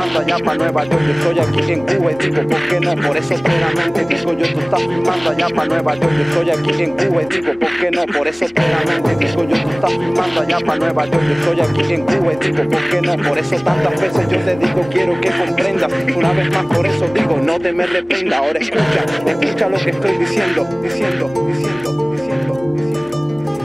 pa' Nueva York, yo estoy aquí en Cuba y digo, ¿por qué no? Por eso plenamente digo yo, tú estás filmando allá pa' Nueva York, yo estoy aquí en Cuba y digo, ¿por qué no? Por eso plenamente digo yo, tú estás filmando allá pa' Nueva York, yo estoy aquí en Cuba y digo, ¿por qué no? Por eso tantas veces yo te digo, quiero que comprendas, una vez más por eso digo, no te me reprenda, ahora escucha, escucha lo que estoy diciendo, diciendo, diciendo, diciendo, diciendo.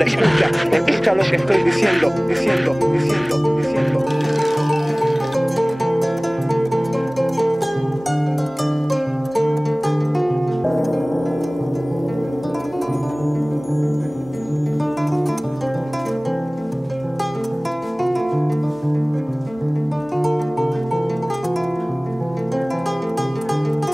Escucha, escucha lo que estoy diciendo, diciendo, diciendo.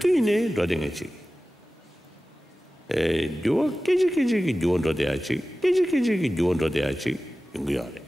tīne rādhī ngā chī gyōwa kēchī kēchī kī gyōwan rādhī ā chī kēchī kēchī kī gyōwan rādhī ā chī yungu yā rē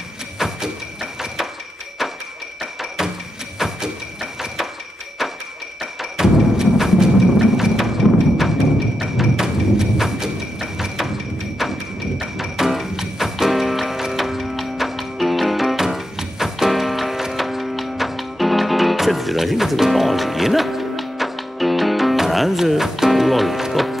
咱是老两口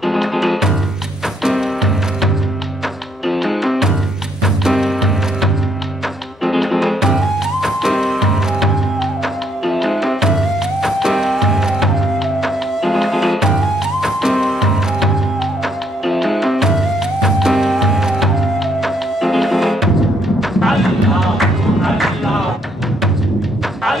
Not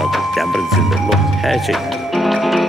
of champions in the look hatching.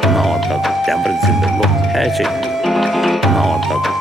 Not of champions in the look hatching. Not of the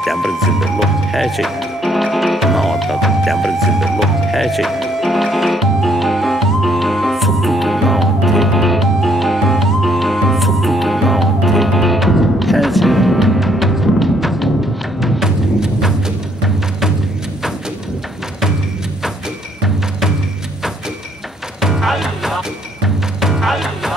in the look hatching.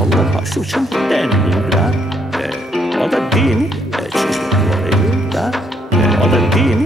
Allah başı için denilirler. E, o da dini e, çizmek da. E, o da dini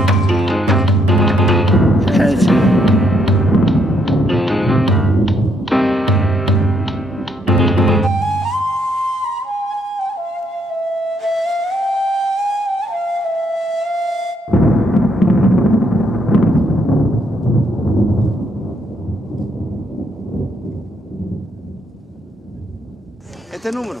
Este número,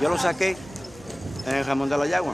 yo lo saqué en el Ramón de la Yagua.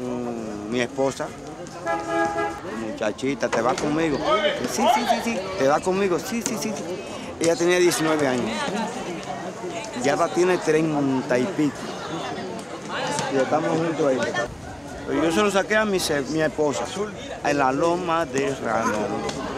Mm, mi esposa, muchachita, ¿te va conmigo? Sí, sí, sí, sí, ¿te va conmigo? Sí, sí, sí. Ella tenía 19 años. Ya va, tiene 30 y pico. Y estamos juntos ahí. Yo se lo saqué a mi, mi esposa, en la loma de Ramón.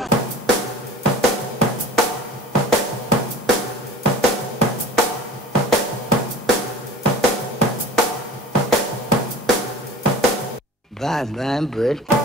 Man,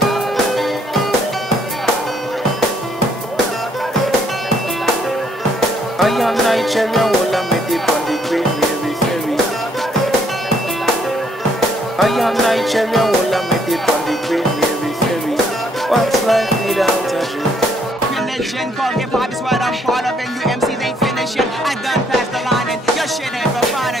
religion called hip hop is what I'm part of, and you MCs ain't finishing. I done past the line, and your shit ain't provided.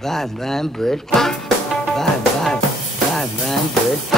Bye, man, bud. Bye, bye. Bye, man, bud.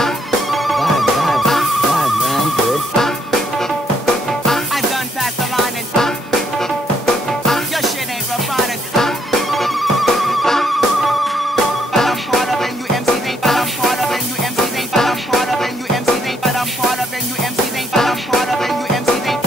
Part of, and you MCs ain't. But I'm part of, and you MCs ain't.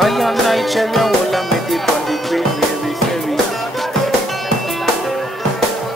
I am Nigeria, all I'm dip on the green Mary Ferry.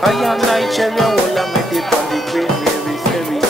I am Nigeria, all I'm dip on the green Mary Ferry.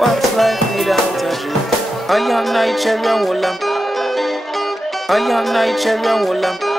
What's life without a dream? I am Nigeria, all I'm. I am Nigeria, all I'm.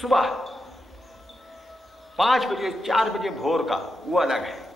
सुबह पाँच बजे, चार बजे भोर का, वो अलग है।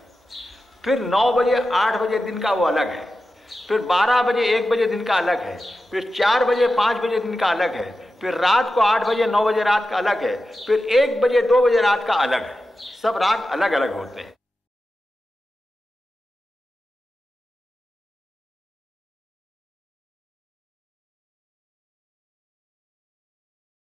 फिर नौ बजे, आठ बजे दिन का वो अलग है। फिर बारह बजे, एक बजे दिन का अलग है। फिर चार बजे, पाँच बजे दिन का अलग है। फिर रात को आठ बजे, नौ बजे रात का अलग है। फिर एक बजे, दो बजे रात का अलग है। सब रात अलग अलग होते हैं।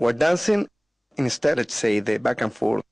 We're dancing instead, let's say, the back and forth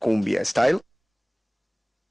cumbia style.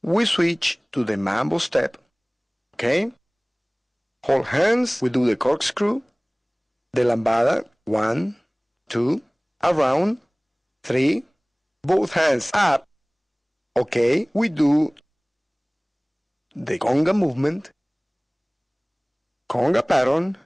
We switch to the mambo step. Okay? Hold hands, we do the corkscrew, the lambada, one, two, around, three, both hands up. Okay, we do the conga movement, conga pattern,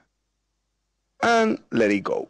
and let it go.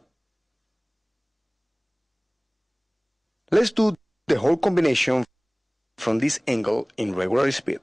Let's do the whole combination from this angle in regular speed.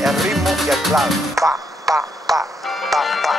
El ritmo y el clave. Pa, pa, pa, pa, pa.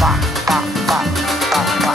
Pa, pa, pa, pa, pa.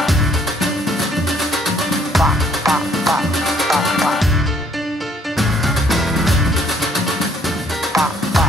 Pa, pa, pa, pa, pa. Pa, pa.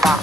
Pa,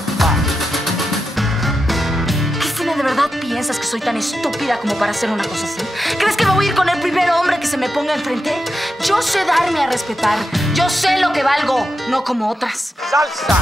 ¿de verdad piensas que soy tan estúpida como para hacer una cosa así? ¿Crees que me voy a ir con el primer hombre que se me ponga enfrente? Yo sé darme a respetar. Yo sé lo que valgo, no como otras. Salsa.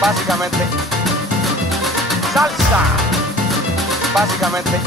Básicamente. Salsa. Básicamente.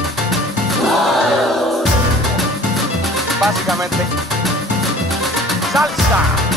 Básicamente. Salsa.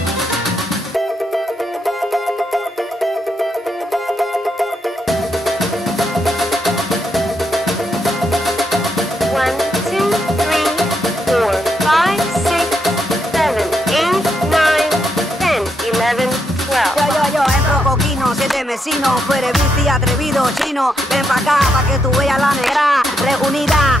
Vecinos, tú eres bici atrevido, chino, ven pa' acá pa' que tú veas la negra reunida.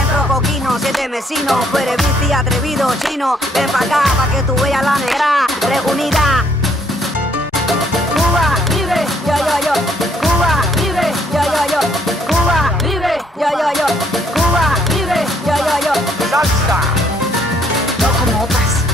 Entro coquino, siete vecinos, tú eres bici atrevido, chino, ven pa' acá pa' que tú veas la negra reunida. Cuba, libre, yo, yo, yo, Cuba, libre, yo, yo, yo, Cuba, libre, yo, yo, yo, Cuba, libre, yo, yo, yo. Salsa. No como otras.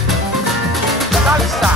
Salsa.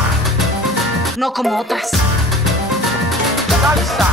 No como otras. Salsa.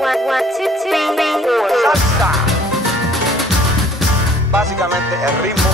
One, one, two, two, three, four. Salsa. Básicamente el ritmo.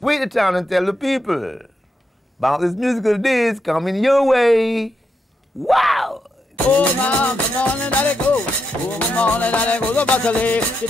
Wait the town and tell the people about this musical days coming your way. Wow! Oh, mom, come on and let it go. Oh, come on and let it go, the battle.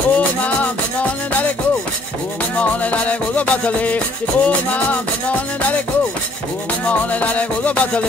Oh, mom, come on and let it go. Oh, come on and let it go, the battle. Oh, mom, come on and let it go. Oh, come on and let it go, the battle.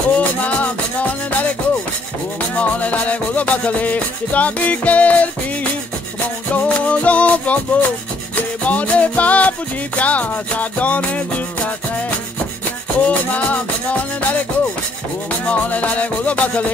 Oh, mom, come on and let it go. Oh, come on and let it go, the battle. It's a big girl, Come on, don't, don't fumble. They it, Papa, deep down. I don't understand. Oh, mom, come on and let it go. Oh, come on and let it go, the battle.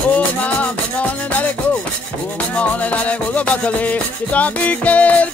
Oh, mom, come on and let it go. Oh, come on and let it go, the battle. It's a big girl,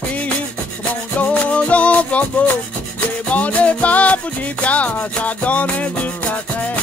Come on, don't, don't fumble. They want it, Papa, deep down. I don't understand.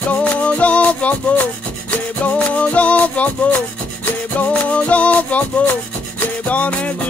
Don't, don't fumble. They don't, don't fumble. They don't, don't fumble. They don't understand.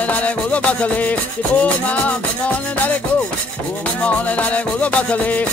morning that I go to Batalie. The old come on, and go. Oh, the morning that I go to Batalie.